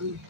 Mm.